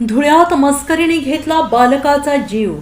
धुळ्यात मस्करीने घेतला बालकाचा जीव.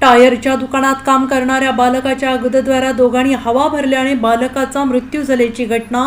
टायरच्या दुकानात काम करणाऱ्या बालकाच्या अगदद्वारा दोघांनी हवा भरल्याने बालकाचा मृत्यू झाल्याची घटना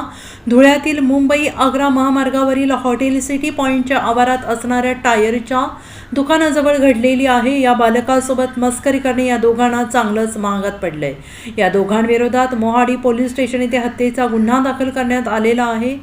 धुळ्यातील मुंबई आग्रा महामार्गावरील हॉटेल सिटी पॉईंटच्या आवारात असणाऱ्या टायरच्या दुकानाजवळ घडलेली आहे. या बालकासोबत मस्करी करणे या दोघांना चांगलंच महागात पडलंय. या दोघांविरोधात मोहाडी पोलीस स्टेशन येथे हत्येचा गुन्हा दाखल करण्यात आलेला आहे.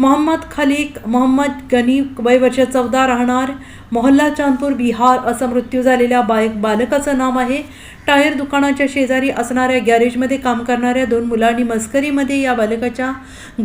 मोहम्मद खलीक मोहम्मद गनी वय वर्ष चौदा राहणार. मोहल्ला चांदपूर बिहार असा मृत्यू झालेल्या बायक बालकाचं नाव आहे. टायर दुकानाच्या शेजारी असणाऱ्या गॅरेजमध्ये काम करणाऱ्या दोन मुलांनी मस्करीमध्ये या बालकाच्या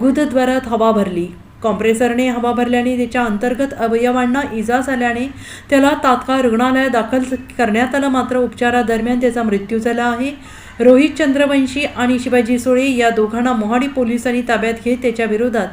गुदद्वारात हवा भरली. कॉम्प्रेसरने हवा भरल्याने त्याच्या अंतर्गत अवयवांना इजा झाल्याने त्याला तात्काळ रुग्णालयात दाखल करण्यात आलं. मात्र उपचारादरम्यान त्याचा मृत्यू झाला आहे. रोहित चंद्रवंशी आणि शिवाजी सुळे या दोघांना मोहाडी पोलिसांनी ताब्यात घेत त्याच्याविरोधात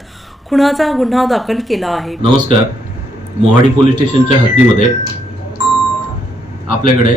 विरोधात खुनाचा गुन्हा दाखल केला आहे. नमस्कार. मोहाडी पोलीस स्टेशनच्या हद्दीमध्ये आपल्याकडे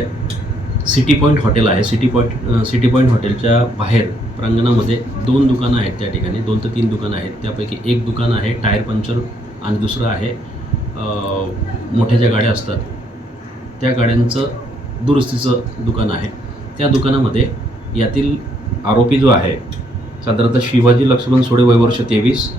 सिटी पॉईंट हॉटेल आहे. सिटी पॉईंट सिटी पॉईंट हॉटेलच्या बाहेर प्रांगणामध्ये दोन दुकानं आहेत त्या ठिकाणी. दोन ते तीन दुकानं आहेत. त्यापैकी एक दुकान आहे टायर पंक्चर आणि दुसरं आहे मोठ्या ज्या गाड्या असतात. त्या गाड्यांचं दुरुस्तीचं दुकान आहे. त्या दुकानामध्ये यातील आरोपी जो आहे साधारणतः शिवाजी लक्ष्मण सोडे वय वर्ष तेवीस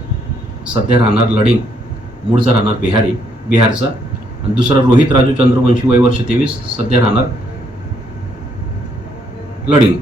सध्या राहणार लडिंग मूळचा राहणार बिहारी बिहारचा. आणि दुसरा रोहित राजू चंद्रवंशी वय वर्ष तेवीस सध्या राहणार लडिंग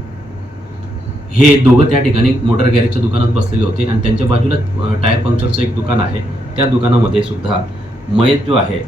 हे दोघं त्या ठिकाणी मोटर गॅरेजच्या दुकानात बसलेले होते आणि त्यांच्या बाजूला टायर पंक्चरचं एक दुकान आहे. त्या दुकानामध्ये सुद्धा मयत जो आहे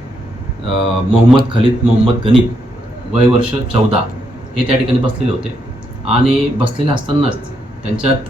मोहम्मद खलीद मोहम्मद गनीब वय वर्ष चौदा हे त्या ठिकाणी बसलेले होते. आणि बसलेले असतानाच त्यांच्यात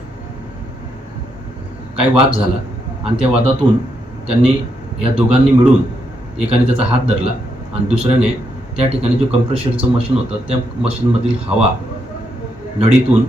काही वाद झाला. आणि त्या वादातून त्यांनी या दोघांनी मिळून एकाने त्याचा हात धरला आणि दुसऱ्याने त्या ठिकाणी जो कंप्रेशरचं मशीन होतं त्या मशीनमधील हवा नळीतून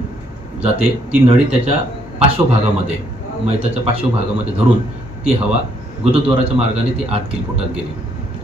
जाते. ती नळी त्याच्या पार्श्वभागामध्ये मैताच्या पार्श्वभागामध्ये धरून ती हवा गुरुद्वाराच्या मार्गाने ती आत गेली पोटात गेली.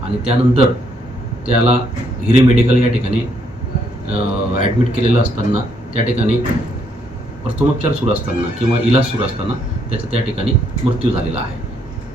आणि त्यानंतर त्याला हिरे मेडिकल या ठिकाणी ॲडमिट केलेलं असताना त्या ठिकाणी प्रथमोपचार सुरू असताना किंवा इलाज सुरू असताना त्याचा त्या ठिकाणी मृत्यू झालेला आहे.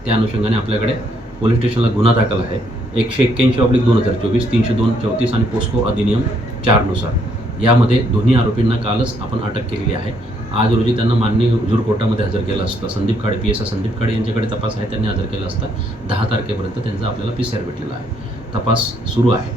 त्या अनुषंगाने आपल्याकडे पोलीस स्टेशनला गुन्हा दाखल आहे. एकशे एक्क्याऐंशी ऑब्लिक दोन हजार चोवीस तीनशे दोन चौतीस आणि पोस्को अधिनियम चारनुसार यामध्ये दोन्ही आरोपींना कालच आपण अटक केलेली आहे. आज रोजी त्यांना मान्य हुजूर कोर्टामध्ये हजर केलं असतं. Sandeep Kale P S I Sandeep Kale यांच्याकडे तपास आहे. त्यांनी हजर केला असता. दहा तारखेपर्यंत त्यांचा आपल्याला पी सी आर भेटलेला आहे. तपास सुरू आहे.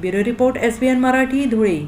Bureau report S B N Marathi Dhule.